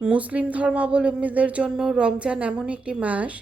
মুসলিম ধর্মাবলম্বীদের জন্য রমজান এমন একটি মাস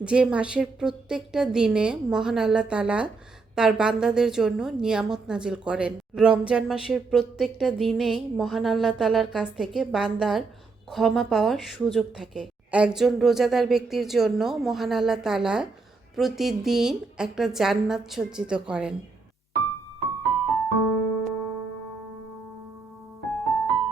যে মাসের প্রত্যেকটা দিনে মহান আল্লাহ তালা তার বান্দাদের জন্য নিয়ামত নাজিল করেন। রমজান মাসের প্রত্যেকটা দিনেই মহান আল্লাহ তালার কাছ থেকে বান্দার ক্ষমা পাওয়ার সুযোগ থাকে। একজন রোজাদার ব্যক্তির জন্য মহান আল্লাহ তালা প্রতিদিন একটা জান্নাত সজ্জিত করেন।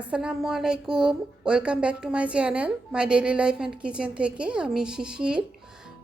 আসসালামু আলাইকুম। Welcome back to my channel my daily life and kitchen থেকে আমি শিশির।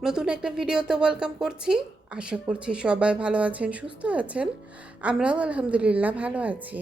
নতুন একটা ভিডিওতে ওয়েলকাম করছি। আশা করছি সবাই ভালো আছেন, সুস্থ আছেন। আমরাও আলহামদুলিল্লাহ ভালো আছি।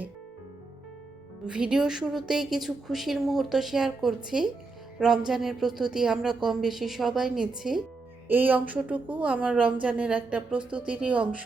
ভিডিও শুরুতেই কিছু খুশির মুহূর্ত শেয়ার করছি। রমজানের প্রস্তুতি আমরা কম বেশি সবাই নিচ্ছি। এই অংশটুকু আমার রমজানের একটা প্রস্তুতিরই অংশ।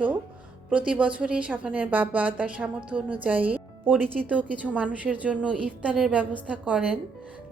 প্রতি বছরই সাফানের বাবা তার সামর্থ্য অনুযায়ী পরিচিত কিছু মানুষের জন্য ইফতারের ব্যবস্থা করেন,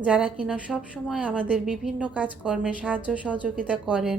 যারা কিনা সব সময় আমাদের বিভিন্ন কাজকর্মে সাহায্য সহযোগিতা করেন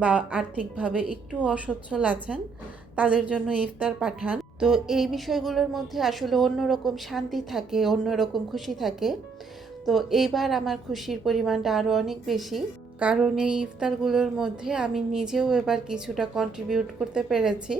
বা আর্থিকভাবে একটু অসচ্ছল আছেন, তাদের জন্য ইফতার পাঠান। তো এই বিষয়গুলোর মধ্যে আসলে অন্যরকম শান্তি থাকে, অন্যরকম খুশি থাকে। তো এইবার আমার খুশির পরিমাণটা আরও অনেক বেশি, কারণ এই ইফতারগুলোর মধ্যে আমি নিজেও এবার কিছুটা কন্ট্রিবিউট করতে পেরেছি।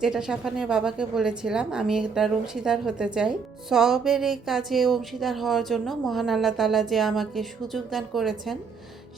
যেটা সাফানের বাবাকে বলেছিলাম, আমি একটা অংশীদার হতে চাই। সবের এই কাজে অংশীদার হওয়ার জন্য মহান আল্লাহ তালা যে আমাকে সুযোগ দান করেছেন,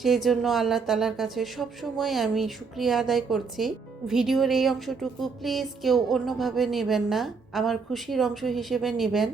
সেই জন্য আল্লাহ তালার কাছে সবসময় আমি শুক্রিয়া আদায় করছি। ভিডিওর এই অংশটুকু প্লিজ কেউ অন্যভাবে নেবেন না। আমার খুশির অংশ হিসেবে নেবেন।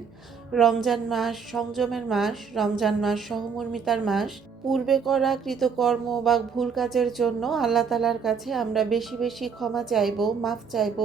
রমজান মাস, সংযমের মাস, রমজান মাস, সহমর্মিতার মাস পূর্বে করা কৃতকর্ম বা ভুল কাজের জন্য আল্লাহ তালার কাছে আমরা বেশি বেশি ক্ষমা চাইব, মাফ চাইব।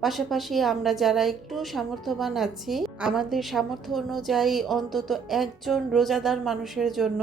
পাশাপাশি আমরা যারা একটু সামর্থ্যবান আছি, আমাদের সামর্থ্য অনুযায়ী অন্তত একজন রোজাদার মানুষের জন্য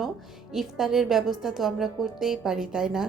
ইফতারের ব্যবস্থা তো আমরা করতেই পারি, তাই না?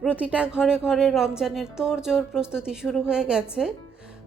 প্রতিটা ঘরে ঘরে রমজানের তোড়জোড় প্রস্তুতি শুরু হয়ে গেছে।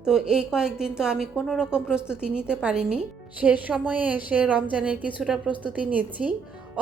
তো এই কয়েকদিন তো আমি কোনো রকম প্রস্তুতি নিতে পারিনি। শেষ সময়ে এসে রমজানের কিছুটা প্রস্তুতি নিচ্ছি।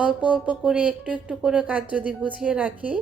অল্প অল্প করে একটু একটু করে কাজ যদি গুছিয়ে রাখি,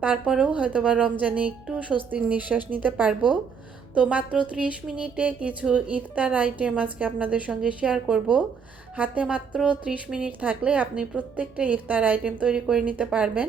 তারপরেও হয়তো বা রমজানে একটু স্বস্তির নিঃশ্বাস নিতে পারব। তো মাত্র ত্রিশ মিনিটে কিছু ইফতার আইটেম আজকে আপনাদের সঙ্গে শেয়ার করব। হাতে মাত্র ত্রিশ মিনিট থাকলে আপনি প্রত্যেকটা ইফতার আইটেম তৈরি করে নিতে পারবেন।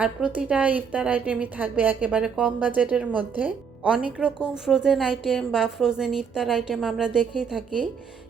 আর প্রতিটা ইফতার আইটেমই থাকবে একেবারে কম বাজেটের মধ্যে। অনেক রকম ফ্রোজেন আইটেম বা ফ্রোজেন ইফতার আইটেম আমরা দেখেই থাকি।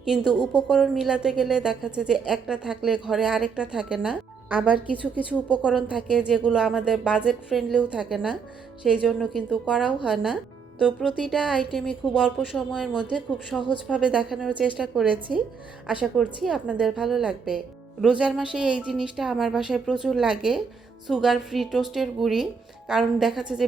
কিন্তু উপকরণ মিলাতে গেলে দেখাচ্ছে যে একটা থাকলে ঘরে আরেকটা থাকে না। আবার কিছু কিছু উপকরণ থাকে যেগুলো আমাদের বাজেট ফ্রেন্ডলিও থাকে না সেই জন্য কিন্তু করাও হয় না। তো প্রতিটা আইটেমই খুব অল্প সময়ের মধ্যে খুব সহজভাবে দেখানোর চেষ্টা করেছি। আশা করছি আপনাদের ভালো লাগবে। রোজার মাসে এই জিনিসটা আমার বাসায় প্রচুর লাগে সুগার ফ্রি টোস্টের গুঁড়ি। কারণ দেখাচ্ছে যে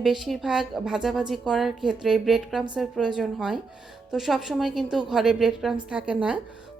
বেশিরভাগ ভাজাভাজি করার ক্ষেত্রে ব্রেড ক্রামসের প্রয়োজন হয়। তো সব সময় কিন্তু ঘরে ব্রেড ক্রামস থাকে না।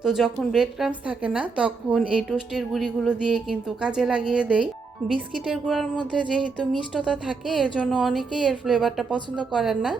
তো যখন ব্রেড ক্রামস থাকে না, তখন এই টোস্টের গুঁড়িগুলো দিয়ে কিন্তু কাজে লাগিয়ে দেই। বিস্কিটের গুঁড়ার মধ্যে যেহেতু মিষ্টতা থাকে এর জন্য অনেকেই এর ফ্লেভারটা পছন্দ করেন না।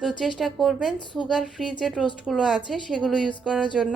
তো চেষ্টা করবেন সুগার ফ্রি যে টোস্টগুলো আছে, সেগুলো ইউজ করার জন্য।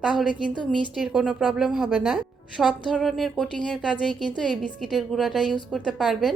তাহলে কিন্তু মিষ্টির কোনো প্রবলেম হবে না। সব ধরনের কোটিংয়ের কাজেই কিন্তু এই বিস্কিটের গুঁড়াটা ইউজ করতে পারবেন।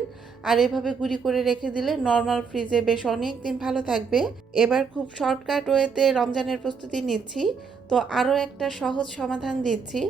আর এভাবে গুঁড়ি করে রেখে দিলে নর্মাল ফ্রিজে বেশ অনেক দিন ভালো থাকবে। এবার খুব শর্টকাট ওয়েতে রমজানের প্রস্তুতি নিচ্ছি। তো আরও একটা সহজ সমাধান দিচ্ছি।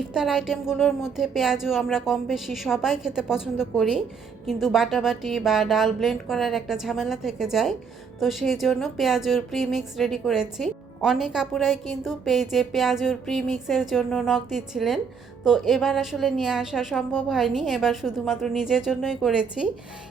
ইফতার আইটেমগুলোর মধ্যে পেঁয়াজও আমরা কম বেশি সবাই খেতে পছন্দ করি। কিন্তু বাটাবাটি বা ডাল ব্লেন্ড করার একটা ঝামেলা থেকে যায়। তো সেই জন্য পেঁয়াজুর প্রিমিক্স রেডি করেছি। অনেক আপুরাই কিন্তু পেজে, পেঁয়াজুর প্রিমিক্সের জন্য নখ দিচ্ছিলেন। তো এবার আসলে নিয়ে আসা সম্ভব হয়নি। এবার শুধুমাত্র নিজের জন্যই করেছি।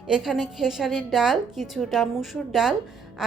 এখানে খেসারির ডাল, কিছুটা মুসুর ডাল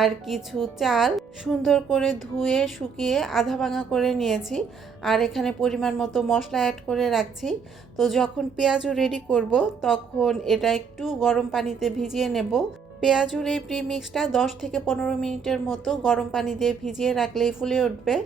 আর কিছু চাল সুন্দর করে ধুয়ে, শুকিয়ে আধা ভাঙা করে নিয়েছি। আর এখানে পরিমাণ মতো মশলা অ্যাড করে রাখছি। তো যখন পেঁয়াজও রেডি করব, তখন এটা একটু গরম পানিতে ভিজিয়ে নেব। পেঁয়াজুর এই প্রিমিক্সটা দশ থেকে পনেরো মিনিটের মতো গরম পানি দিয়ে ভিজিয়ে রাখলেই ফুলে উঠবে।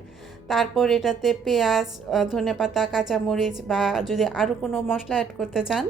তারপর এটাতে পেঁয়াজ ধনেপাতা কাঁচামরিচ বা যদি আরও কোনো মশলা অ্যাড করতে চান,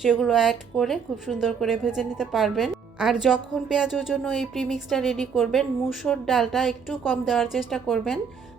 সেগুলো অ্যাড করে খুব সুন্দর করে ভেজে নিতে পারবেন। আর যখন পেঁয়াজের জন্য এই প্রিমিক্সটা রেডি করবেন, মুসুর ডালটা একটু কম দেওয়ার চেষ্টা করবেন।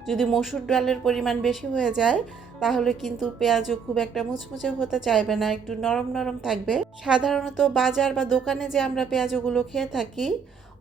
যদি মসুর ডালের পরিমাণ বেশি হয়ে যায় তাহলে কিন্তু পেঁয়াজও খুব একটা মুচমুচে হতে চাইবে না, একটু নরম নরম থাকবে। সাধারণত বাজার বা দোকানে যে আমরা পেঁয়াজগুলো খেয়ে থাকি,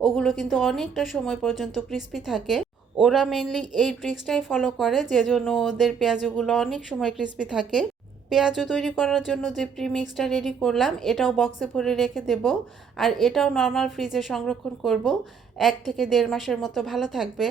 ওগুলো কিন্তু অনেকটা সময় পর্যন্ত ক্রিস্পি থাকে। ওরা মেনলি এই ট্রিক্সটাই ফলো করে যে জন্য ওদের পেঁয়াজগুলো অনেক সময় ক্রিস্পি থাকে। পেঁয়াজু তৈরি করার জন্য যে প্রিমিক্সটা রেডি করলাম, এটাও বক্সে ভরে রেখে দেব আর এটাও নর্মাল ফ্রিজে সংরক্ষণ করব। এক থেকে দেড় মাসের মতো ভালো থাকবে।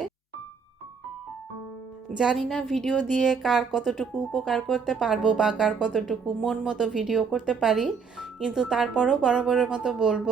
জানি না ভিডিও দিয়ে কার কতটুকু উপকার করতে পারব বা কার কতটুকু মন মতো ভিডিও করতে পারি, কিন্তু তারপরেও বরাবরের মতো বলব,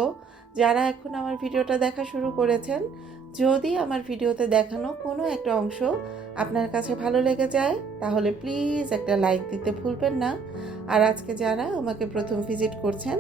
যারা এখন আমার ভিডিওটা দেখা শুরু করেছেন, যদি আমার ভিডিওতে দেখানো কোনো একটা অংশ আপনার কাছে ভালো লেগে যায়, তাহলে প্লিজ একটা লাইক দিতে ভুলবেন না। আর আজকে যারা আমাকে প্রথম ভিজিট করছেন,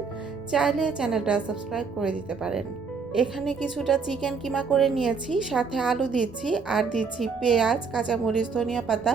চাইলে চ্যানেলটা সাবস্ক্রাইব করে দিতে পারেন। এখানে কিছুটা চিকেন কিমা করে নিয়েছি, সাথে আলু দিচ্ছি, আর দিচ্ছি পেঁয়াজ, কাঁচামরিচ, ধনিয়া পাতা,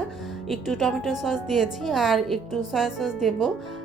একটু টমেটো সস দিয়েছি, আর একটু সয়া সস দেব,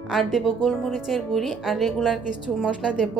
আর দেব গোলমরিচের গুঁড়ি, আর রেগুলার কিছু মশলা দেব।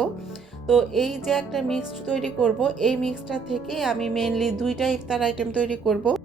তো এই যে একটা মিক্স তৈরি করব, এই মিক্সটা থেকে আমি মেনলি দুইটা ইফতার আইটেম তৈরি করব।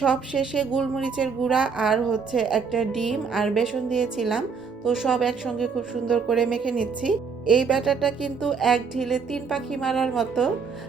সব শেষে গোলমরিচের গুঁড়া আর হচ্ছে একটা ডিম আর বেসন দিয়েছিলাম, তো সব একসঙ্গে খুব সুন্দর করে মেখে নিচ্ছি। এই ব্যাটারটা কিন্তু এক ঢিলে তিন পাখি মারার মতো।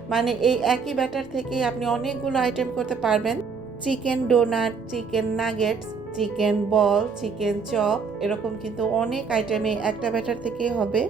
মানে এই একই ব্যাটার থেকে আপনি অনেকগুলো আইটেম করতে পারবেন। Chicken donut chicken nuggets chicken ball chicken chop এরকম কিন্তু অনেক আইটেমে একটা ব্যাটার থেকেই হবে।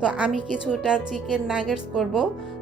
তো আমি কিছুটা চিকেন নাগেটস করব।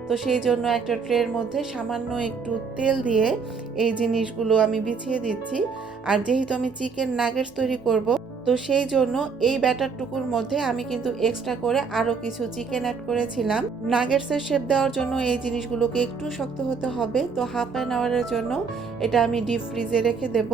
তো সেই জন্য একটা ট্রের মধ্যে সামান্য একটু তেল দিয়ে এই জিনিসগুলো আমি বিছিয়ে দিচ্ছি। আর যেহেতু আমি চিকেন নাগেটস তৈরি করব তো সেই জন্য এই ব্যাটারটুকুর মধ্যে আমি কিন্তু এক্সট্রা করে আরও কিছু চিকেন অ্যাড করেছিলাম। নাগেটসের শেপ দেওয়ার জন্য এই জিনিসগুলোকে একটু শক্ত হতে হবে। তো হাফ অ্যান আওয়ারের জন্য এটা আমি ডিপ ফ্রিজে রেখে দেব।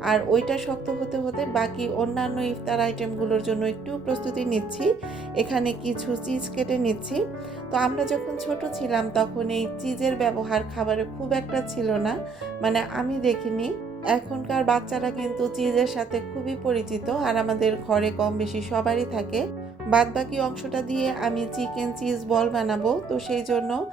আর ওইটা শক্ত হতে হতে বাকি অন্যান্য ইফতার আইটেমগুলোর জন্য একটু প্রস্তুতি নিচ্ছি। এখানে কিছু চিজ কেটে নিচ্ছি। তো আমরা যখন ছোট ছিলাম তখন এই চিজের ব্যবহার খাবারে খুব একটা ছিল না। মানে আমি দেখিনি। এখনকার বাচ্চারা কিন্তু চিজের সাথে খুবই পরিচিত আর আমাদের ঘরে কম বেশি সবারই থাকে। বাদ বাকি অংশটা দিয়ে আমি চিকেন চিজ বল বানাবো। তো সেই জন্য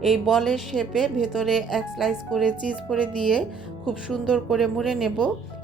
এই বলের শেপে ভেতরে এক স্লাইস করে চিজ করে দিয়ে খুব সুন্দর করে মুড়ে নেব।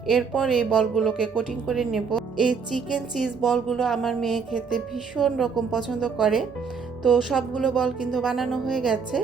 এরপর এই বলগুলোকে কোটিং করে নেব। এই চিকেন চিজ বলগুলো আমার মেয়ে খেতে ভীষণ রকম পছন্দ করে। তো সবগুলো বল কিন্তু বানানো হয়ে গেছে।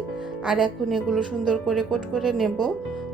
আর এখন এগুলো সুন্দর করে কোট করে নেব।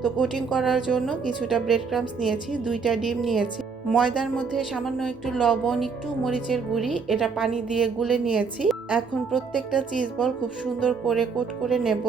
তো কোটিং করার জন্য কিছুটা ব্রেড ক্রামস নিয়েছি, দুইটা ডিম নিয়েছি। ময়দার মধ্যে সামান্য একটু লবণ, একটু মরিচের গুঁড়ি, এটা পানি দিয়ে গুলে নিয়েছি। এখন প্রত্যেকটা চিজ বল খুব সুন্দর করে কোট করে নেব।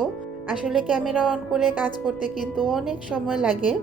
আসলে ক্যামেরা অন করে কাজ করতে কিন্তু অনেক সময় লাগে।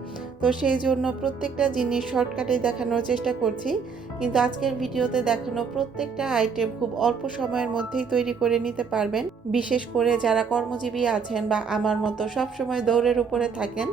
তো সেই জন্য প্রত্যেকটা জিনিস শর্টকাটে দেখানোর চেষ্টা করছি। কিন্তু আজকের ভিডিওতে দেখানো প্রত্যেকটা আইটেম খুব অল্প সময়ের মধ্যেই তৈরি করে নিতে পারবেন। বিশেষ করে যারা কর্মজীবী আছেন বা আমার মতো সব সময় দৌড়ের উপরে থাকেন,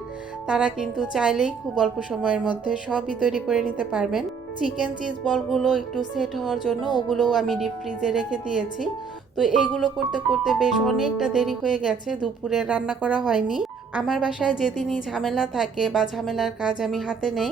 তারা কিন্তু চাইলেই খুব অল্প সময়ের মধ্যে সবই তৈরি করে নিতে পারবেন। চিকেন চিজ বলগুলো একটু সেট হওয়ার জন্য ওগুলোও আমি ডিপ ফ্রিজে রেখে দিয়েছি। তো এইগুলো করতে করতে বেশ অনেকটা দেরি হয়ে গেছে, দুপুরে রান্না করা হয়নি। আমার বাসায় যেদিনই ঝামেলা থাকে বা ঝামেলার কাজ আমি হাতে নেই,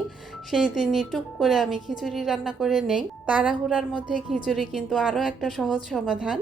সেই দিনই টুক করে আমি খিচুড়ি রান্না করে নেই। তাড়াহুড়ার মধ্যে খিচুড়ি কিন্তু আরও একটা সহজ সমাধান।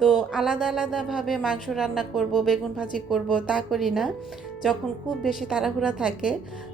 তো আলাদা, আলাদাভাবে মাংস রান্না করব, বেগুন ভাজি করব, তা করি না। যখন খুব বেশি তাড়াহুড়া থাকে,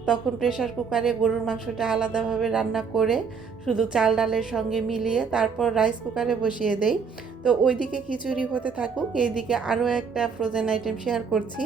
তখন প্রেশার কুকারে গরুর মাংসটা আলাদাভাবে রান্না করে শুধু চাল, ডালের সঙ্গে মিলিয়ে তারপর রাইস কুকারে বসিয়ে দেই। তো ওইদিকে খিচুড়ি হতে থাকুক, এইদিকে আরও একটা ফ্রোজেন আইটেম শেয়ার করছি।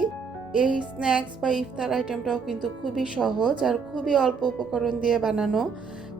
এই স্ন্যাক্স বা ইফতার আইটেমটাও কিন্তু খুবই সহজ আর খুবই অল্প উপকরণ দিয়ে বানানো।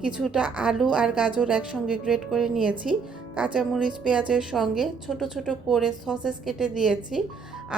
কিছুটা আলু আর গাজর একসঙ্গে গ্রেট করে নিয়েছি। কাঁচামরিচ, পেঁয়াজের সঙ্গে ছোট ছোট করে সসেস কেটে দিয়েছি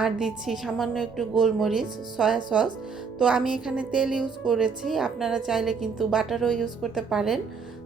আর দিচ্ছি সামান্য একটু গোলমরিচ সয়া সস তো আমি এখানে তেল ইউজ করেছি, আপনারা চাইলে কিন্তু বাটারও ইউজ করতে পারেন।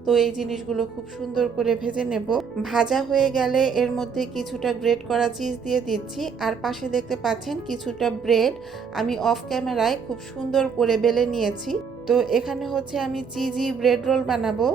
তো এই জিনিসগুলো খুব সুন্দর করে ভেজে নেব। ভাজা হয়ে গেলে এর মধ্যে কিছুটা গ্রেট করা চিজ দিয়ে দিচ্ছি। আর পাশে দেখতে পাচ্ছেন কিছুটা ব্রেড আমি অফ ক্যামেরায় খুব সুন্দর করে বেলে নিয়েছি। তো এখানে হচ্ছে আমি চিজি ব্রেড রোল বানাবো।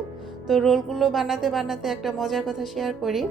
তো রোলগুলো বানাতে বানাতে একটা মজার কথা শেয়ার করি।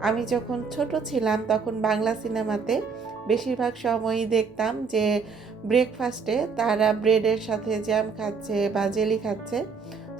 আমি যখন ছোট ছিলাম তখন বাংলা সিনেমাতে বেশিরভাগ সময়ই দেখতাম যে ব্রেকফাস্টে তারা ব্রেডের সাথে জ্যাম খাচ্ছে বা জেলি খাচ্ছে।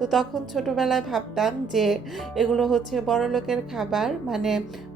তো তখন ছোটবেলায় ভাবতাম যে এগুলো হচ্ছে বড় লোকের খাবার। মানে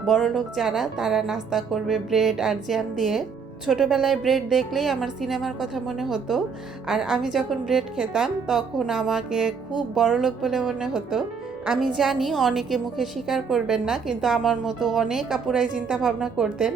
বড় লোক যারা, তারা নাস্তা করবে ব্রেড আর জ্যাম দিয়ে। ছোটবেলায় ব্রেড দেখলেই আমার সিনেমার কথা মনে হতো। আর আমি যখন ব্রেড খেতাম, তখন আমাকে খুব বড় লোক বলে মনে হতো। আমি জানি অনেকে মুখে স্বীকার করবেন না, কিন্তু আমার মতো অনেক আপুরাই চিন্তা ভাবনা করতেন।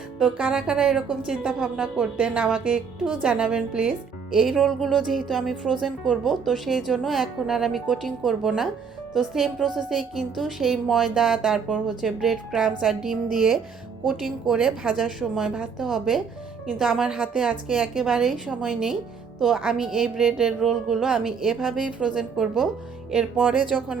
তো কারা কারা এরকম চিন্তা ভাবনা করতেন, আমাকে একটু জানাবেন প্লিজ। এই রোলগুলো যেহেতু আমি ফ্রোজেন করব, তো সেই জন্য এখন আর আমি কোটিং করব না। তো সেম প্রসেসেই কিন্তু সেই ময়দা, তারপর হচ্ছে ব্রেড ক্রামস আর ডিম দিয়ে কোটিং করে ভাজার সময় ভাজতে হবে। কিন্তু আমার হাতে আজকে একেবারেই সময় নেই। তো আমি এই ব্রেডের রোলগুলো আমি এভাবেই ফ্রোজেন করব। এরপরে যখন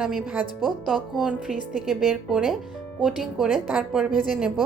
আমি ভাজবো, তখন ফ্রিজ থেকে বের করে কোটিং করে তারপর ভেজে নেব।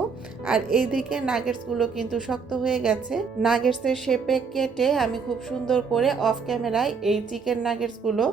আর এই দিকে নাগেটসগুলো কিন্তু শক্ত হয়ে গেছে। নাগেটসের শেপে কেটে আমি খুব সুন্দর করে অফ ক্যামেরায় এই চিকেন নাগেটসগুলো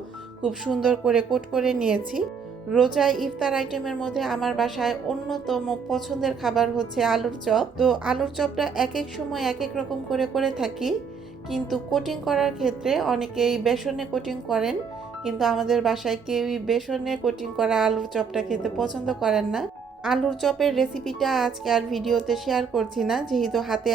খুব সুন্দর করে কোট করে নিয়েছি। রোজা ইফতার আইটেমের মধ্যে আমার বাসায় অন্যতম পছন্দের খাবার হচ্ছে আলুর চপ। তো আলুর চপটা এক এক সময় এক এক রকম করে করে থাকি। কিন্তু কোটিং করার ক্ষেত্রে অনেকেই বেসনে কোটিং করেন। কিন্তু আমাদের বাসায় কেউই বেসনে কোটিং করা আলুর চপটা খেতে পছন্দ করেন না। আলুর চপের রেসিপিটা আজকে আর ভিডিওতে শেয়ার করছি না, যেহেতু হাতে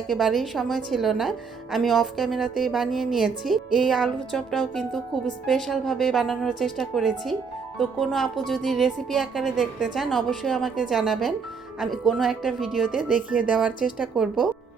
একেবারেই সময় ছিল না, আমি অফ ক্যামেরাতেই বানিয়ে নিয়েছি। এই আলুর চপটাও কিন্তু খুব স্পেশালভাবে বানানোর চেষ্টা করেছি। তো কোনো আপু যদি রেসিপি আকারে দেখতে চান, অবশ্যই আমাকে জানাবেন। আমি কোনো একটা ভিডিওতে দেখিয়ে দেওয়ার চেষ্টা করব।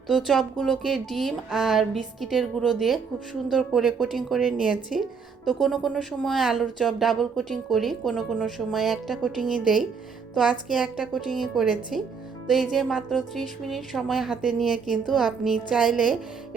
তো চপগুলোকে ডিম আর বিস্কিটের গুঁড়ো দিয়ে খুব সুন্দর করে কোটিং করে নিয়েছি। তো কোনো কোনো সময় আলুর চপ ডাবল কোটিং করি, কোনো কোনো সময় একটা কোটিংই দেই। তো আজকে একটা কোটিংই করেছি। তো এই যে মাত্র 30 মিনিট সময় হাতে নিয়ে কিন্তু আপনি চাইলে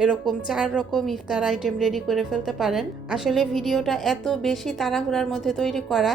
এরকম চার রকম ইফতার আইটেম রেডি করে ফেলতে পারেন। আসলে ভিডিওটা এত বেশি তাড়াহুড়ার মধ্যে তৈরি করা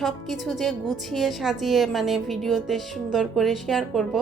সব কিছু যে গুছিয়ে সাজিয়ে মানে ভিডিওতে সুন্দর করে শেয়ার করব,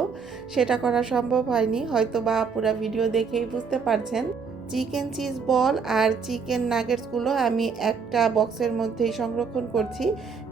সেটা করা সম্ভব হয়নি। হয়তো বা পুরো ভিডিও দেখেই বুঝতে পারছেন। চিকেন চিজ বল আর চিকেন নাগেটসগুলো আমি একটা বক্সের মধ্যেই সংরক্ষণ করছি।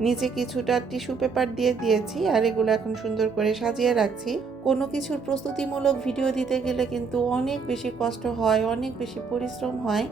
নিচে কিছুটা টিস্যু পেপার দিয়ে দিয়েছি আর এগুলো এখন সুন্দর করে সাজিয়ে রাখছি। কোনো কিছুর প্রস্তুতিমূলক ভিডিও দিতে গেলে কিন্তু অনেক বেশি কষ্ট হয়, অনেক বেশি পরিশ্রম হয়।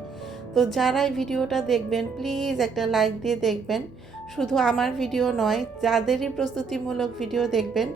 তো যারাই ভিডিওটা দেখবেন, প্লিজ একটা লাইক দিয়ে দেখবেন। শুধু আমার ভিডিও নয়, যাদেরই প্রস্তুতিমূলক ভিডিও দেখবেন,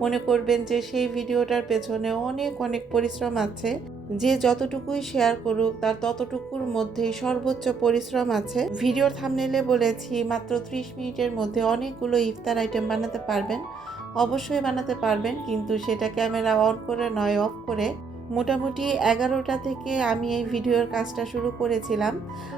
মনে করবেন যে সেই ভিডিওটার পেছনে অনেক অনেক পরিশ্রম আছে। যে যতটুকুই শেয়ার করুক, তার ততটুকুর মধ্যেই সর্বোচ্চ পরিশ্রম আছে। ভিডিওর থামনেলে বলেছি, মাত্র 30 মিনিটের মধ্যে অনেকগুলো ইফতার আইটেম বানাতে পারবেন। অবশ্যই বানাতে পারবেন, কিন্তু সেটা ক্যামেরা অন করে নয় অফ করে। মোটামুটি এগারোটা থেকে আমি এই ভিডিওর কাজটা শুরু করেছিলাম।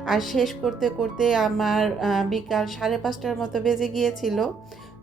আর শেষ করতে করতে আমার বিকাল সাড়ে পাঁচটার মতো বেজে গিয়েছিল।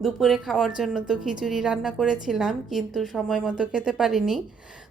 দুপুরে খাওয়ার জন্য তো খিচুড়ি রান্না করেছিলাম, কিন্তু সময় মতো খেতে পারিনি।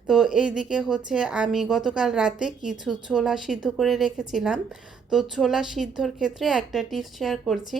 তো এই দিকে হচ্ছে আমি গতকাল রাতে কিছু ছোলা সিদ্ধ করে রেখেছিলাম। তো ছোলা সিদ্ধর ক্ষেত্রে একটা টিপস শেয়ার করছি।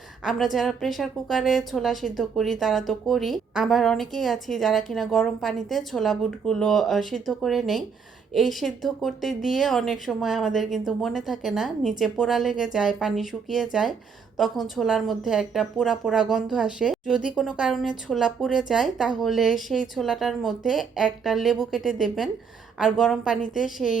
আমরা যারা প্রেশার কুকারে ছোলা সিদ্ধ করি, তারা তো করি। আবার অনেকেই আছি যারা কিনা গরম পানিতে ছোলা বুটগুলো সিদ্ধ করে নেই। এই সিদ্ধ করতে দিয়ে অনেক সময় আমাদের কিন্তু মনে থাকে না, নিচে পোড়া লেগে যায়, পানি শুকিয়ে যায়, তখন ছোলার মধ্যে একটা পোড়া পোড়া গন্ধ আসে। যদি কোনো কারণে ছোলা পুড়ে যায়, তাহলে সেই ছোলাটার মধ্যে একটা লেবু কেটে দেবেন আর গরম পানিতে সেই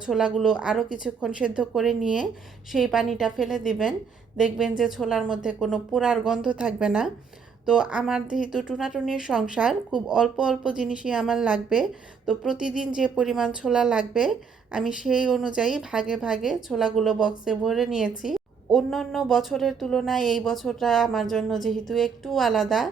ছোলাগুলো আরও কিছুক্ষণ সেদ্ধ করে নিয়ে সেই পানিটা ফেলে দিবেন। দেখবেন যে ছোলার মধ্যে কোনো পোড়ার গন্ধ থাকবে না। তো আমার যেহেতু টুনাটুনির সংসার, খুব অল্প অল্প জিনিসই আমার লাগবে। তো প্রতিদিন যে পরিমাণ ছোলা লাগবে, আমি সেই অনুযায়ী ভাগে ভাগে ছোলাগুলো বক্সে ভরে নিয়েছি। অন্যান্য বছরের তুলনায় এই বছরটা আমার জন্য যেহেতু একটু আলাদা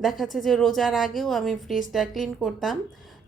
দেখাচ্ছে যে রোজার আগেও আমি ফ্রিজটা ক্লিন করতাম।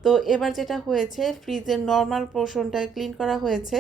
তো এবার যেটা হয়েছে ফ্রিজের নর্মাল পোর্শনটা ক্লিন করা হয়েছে,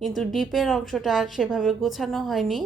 কিন্তু ডিপের অংশটা আর সেভাবে গোছানো হয়নি।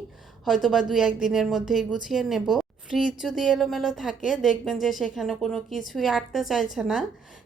হয়তো বা দুই, একদিনের মধ্যেই গুছিয়ে নেব। ফ্রিজ যদি এলোমেলো থাকে, দেখবেন যে সেখানে কোনো কিছুই আটতে চাইছে না।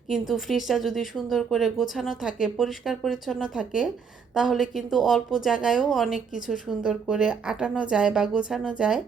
কিন্তু ফ্রিজটা যদি সুন্দর করে গোছানো থাকে, পরিষ্কার পরিচ্ছন্ন থাকে, তাহলে কিন্তু অল্প জায়গায়ও অনেক কিছু সুন্দর করে আটানো যায় বা গোছানো যায়।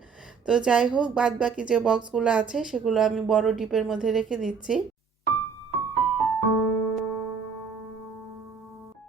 তো যাই হোক বাদ বাকি যে বক্সগুলো আছে, সেগুলো আমি বড় ডিপের মধ্যে রেখে দিচ্ছি।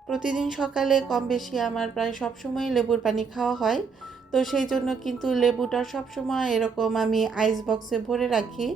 প্রতিদিন সকালে কম বেশি আমার প্রায় সবসময় লেবুর পানি খাওয়া হয়। তো সেই জন্য কিন্তু লেবুটা সবসময় এরকম আমি আইস বক্সে ভরে রাখি।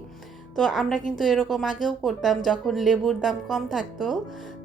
তো আমরা কিন্তু এরকম আগেও করতাম, যখন লেবুর দাম কম থাকতো,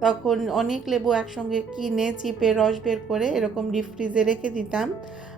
তখন অনেক লেবু একসঙ্গে কিনে চিপে রস বের করে এরকম ডিপ ফ্রিজে রেখে দিতাম।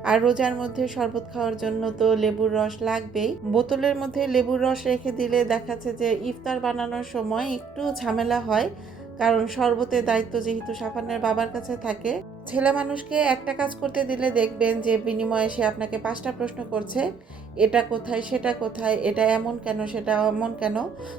আর রোজার মধ্যে শরবত খাওয়ার জন্য তো লেবুর রস লাগবেই। বোতলের মধ্যে লেবুর রস রেখে দিলে দেখাচ্ছে যে ইফতার বানানোর সময় একটু ঝামেলা হয়। কারণ শরবতের দায়িত্ব যেহেতু সাফানের বাবার কাছে থাকে। ছেলে মানুষকে একটা কাজ করতে দিলে দেখবেন যে বিনিময়ে সে আপনাকে পাঁচটা প্রশ্ন করছে, এটা কোথায়, সেটা কোথায়, এটা এমন কেন, সেটা এমন কেন?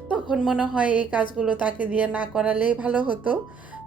তখন মনে হয় এই কাজগুলো তাকে দিয়ে না করালেই ভালো হতো।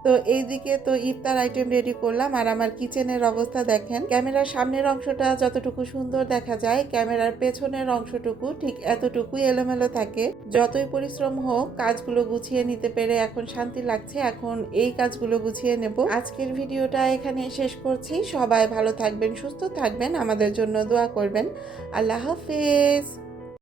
তো এইদিকে তো ইফতার আইটেম রেডি করলাম। আর আমার কিচেনের অবস্থা দেখেন, ক্যামেরার সামনের অংশটা যতটুকু সুন্দর দেখা যায়, ক্যামেরার পেছনের অংশটুকু ঠিক এতটুকুই এলোমেলো থাকে। যতই পরিশ্রম হোক, কাজগুলো গুছিয়ে নিতে পেরে এখন শান্তি লাগছে। এখন এই কাজগুলো গুছিয়ে নেব। আজকের ভিডিওটা এখানে শেষ করছি। সবাই ভালো থাকবেন, সুস্থ থাকবেন। আমাদের জন্য দোয়া করবেন। আল্লাহ হাফেজ।